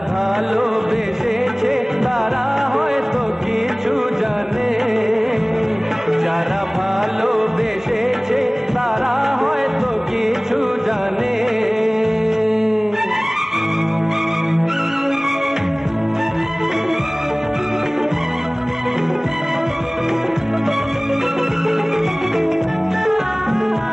ভালোবেসে